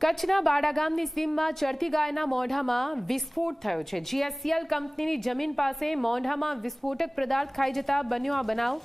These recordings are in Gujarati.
કચ્છના બાડા ગામની સીમમાં ચરતી ગાયના મોઢામાં વિસ્ફોટ થયો છે. જીએસસીએલ કંપનીની જમીન પાસે મોઢામાં વિસ્ફોટક પદાર્થ ખાઈ જતા બન્યો આ બનાવ.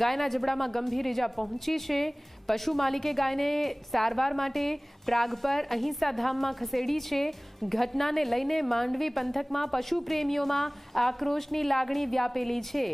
ગાયના જબડામાં ગંભીર ઇજા પહોંચી છે. પશુ માલિકે ગાયને સારવાર માટે પ્રાગ પર અહિંસા ધામમાં ખસેડી છે. ઘટનાને લઈને માંડવી પંથકમાં પશુ પ્રેમીઓમાં આક્રોશની લાગણી વ્યાપેલી છે.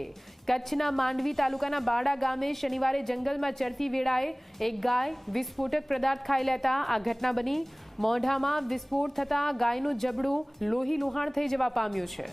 કચ્છના માંડવી તાલુકાના બાડા ગામે શનિવારે જંગલમાં ચરતી વેળાએ એક ગાય વિસ્ફોટક પદાર્થ ખાઈ લેતા આ ઘટના બની. મોઢામાં વિસ્ફોટ થતાં ગાયનું જબડું લોહી લુહાણ થઈ જવા પામ્યું છે.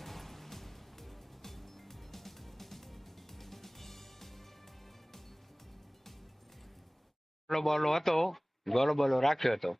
ગોળો બોલો હતો. ગોળો બોલો રાખ્યો હતો.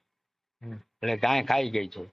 એટલે ગાય ખાઈ ગઈ છે.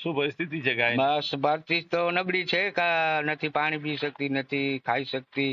શું પરિસ્થિતિ છે ગાય બસ ભરતી તો નબળી છે કા નથી પાણી પી શકતી નથી ખાઈ શકતી.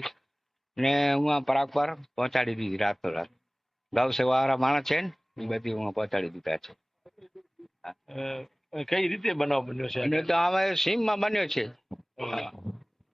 ને હું આ પરાગ પર પહોંચાડી દીધી રાતો રાત. ગૌ સેવા વાળા માણસ છે ને એ બધી હું પહોંચાડી દીધા છે. કઈ રીતે બનાવ બન્યો છે અને તો અમે સીમમાં બન્યો છે.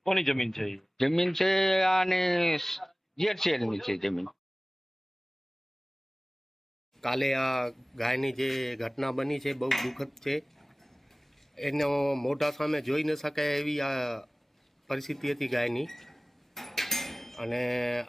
કોની જમીન છે જમીન છે આને જેરસેલ છે જમીન. કાલે આ ગાયની જે ઘટના બની છે, બહુ દુઃખદ છે. એનો મોઢા સામે જોઈ ન શકાય એવી આ પરિસ્થિતિ હતી ગાયની. અને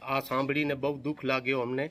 આ સાંભળીને બહુ દુઃખ લાગ્યો અમને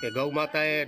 કે ગૌ માતાએ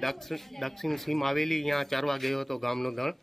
દક્ષિણ સીમ આવેલી અહીંયા ચારવા ગયો હતો ગામનો દળ.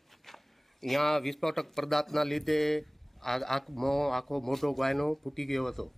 અહીંયા વિસ્ફોટક પદાર્થના લીધે આ, આખ મો, આખો મોટો ગાયનો ફૂટી ગયો હતો.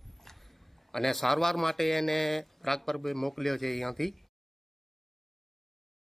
અને સારવાર માટે એને પ્રાગપર્વે મોકલ્યો છે અહીંયાથી.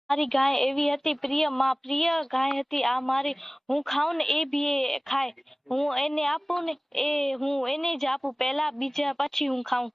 મારી ગાય એવી હતી પ્રિય, માં પ્રિય ગાય હતી. આ મારી, હું ખાઉં ને એ બી એ ખાય. હું એને આપું ને એ હું એને જ આપું. પહેલા, બીજા, પછી હું ખાઉં.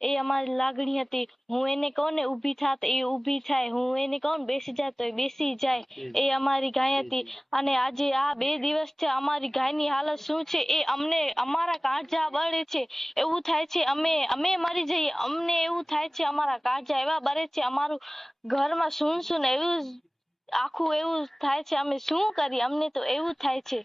એ અમારી લાગણી હતી. હું એને કહું ને ઊભી થા તો એ ઊભી થાય. હું એને કહું બેસી જા તો એ બેસી જાય. એ અમારી ગાય હતી. અને આજે આ બે દિવસથી અમારી ગાયની હાલત શું છે એ અમને અમારા કાળજા બળે છે. એવું થાય છે અમે અમે મરી જઈએ. અમને એવું થાય છે અમારા કાળજા એવા બળે છે. અમારું ઘરમાં શું શું ને એવું આખું એવું થાય છે. અમે શું કરીએ? અમને તો એવું થાય છે.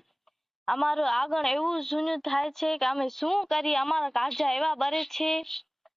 અમારું આગળ એવું જૂનું થાય છે કે અમે શું કરીએ? અમારા કાળજા એવા બરે છે.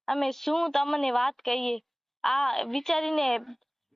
અમે શું તમને વાત કહીએ? આ વિચારીને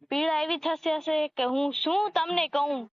પીડા એવી થશે હશે કે હું શું તમને કહું?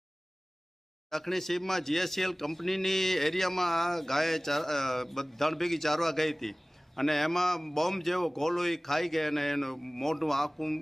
દક્ષિણી સીમમાં જીએસસીએલ કંપનીની એરિયામાં આ ગાય ધણ ભેગી ચારવા ગઈ હતી. અને એમાં બોમ્બ જેવો ગોલો ઈ ખાઈ ગઈ અને એનું મોઢું, આખું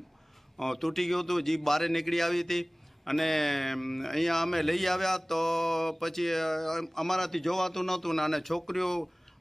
તૂટી ગયું હતું, જીભ બહાર નીકળી આવી હતી. અને અહીંયા અમે લઈ આવ્યા તો પછી અમારાથી જોવાતું નહોતું ને અને છોકરીઓ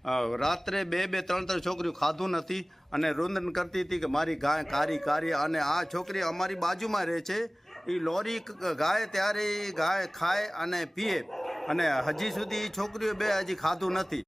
રાત્રે બે બે ત્રણ ત્રણ છોકરીઓ ખાધું નથી અને રુંદન કરતી હતી કે મારી ગાય કારી કારી અને આ છોકરી અમારી બાજુમાં રહે છે. એ લોરી ગાય ત્યારે એ ગાય ખાય અને પીએ. અને હજી સુધી એ છોકરીઓ બે હજી ખાધું નથી.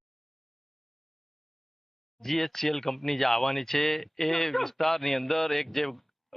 જીએચસીએલ કંપની જે આવવાની છે, એ વિસ્તારની અંદર એક જે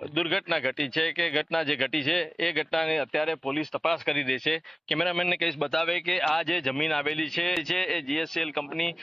દુર્ઘટના ઘટી છે કે ઘટના જે ઘટી છે, એ ઘટનાની અત્યારે પોલીસ તપાસ કરી રહી છે. કેમેરામેનને કહીશ, બતાવે કે આ જે જમીન આવેલી છે છે, એ જીએસસીએલ કંપની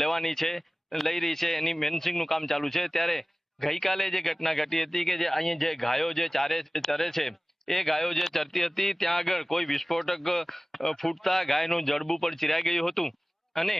લેવાની છે, લઈ રહી છે, એની મેન્સિંગનું કામ ચાલુ છે. ત્યારે ગઈકાલે જે ઘટના ઘટી હતી કે જે અહીંયા જે ગાયો જે ચારે, ચરે છે, એ ગાયો જે ચરતી હતી, ત્યાં આગળ કોઈ વિસ્ફોટક ફૂટતા ગાયનું જડબું પણ ચિરાઈ ગયું હતું. અને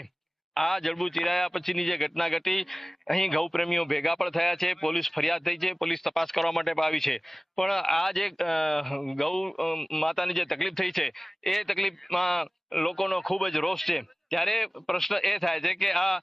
આ જડબું ચિરાયા પછીની જે ઘટના ઘટી, અહીં ગૌપ્રેમીઓ ભેગા પણ થયા છે, પોલીસ ફરિયાદ થઈ છે, પોલીસ તપાસ કરવા માટે આવી છે. પણ આ જે ગૌ માતાની જે તકલીફ થઈ છે, એ તકલીફમાં લોકોનો ખૂબ જ રોષ છે. ત્યારે પ્રશ્ન એ થાય છે કે આ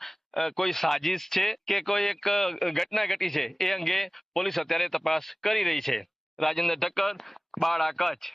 કોઈ સાજિશ છે કે કોઈ એક ઘટના ઘટી છે, એ અંગે પોલીસ અત્યારે તપાસ કરી રહી છે. રાજેન્દ્ર ઠક્કર, બાળા કચ્છ.